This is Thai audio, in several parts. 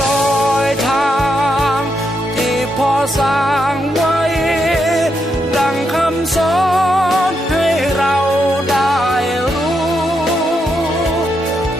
รอยทางที่พ่อสร้างไว้ ดังคำสอนให้เราได้รู้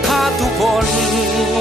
ถ้าทุกคน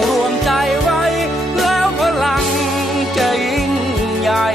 รวมใจไว้ แล้วพลังจะยิ่งใหญ่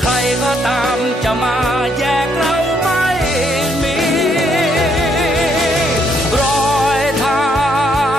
ใครก็ตามจะมาแยกเราไม่มี รอยทา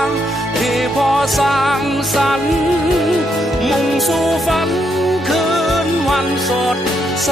งที่พอสร้าง มุ่งสู่ฝันคืนวันสดใส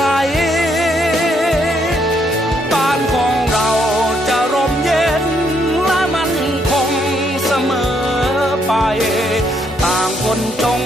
บ้านของเราจะร่มเย็นและมันคงเสมอไป ต่างคนจง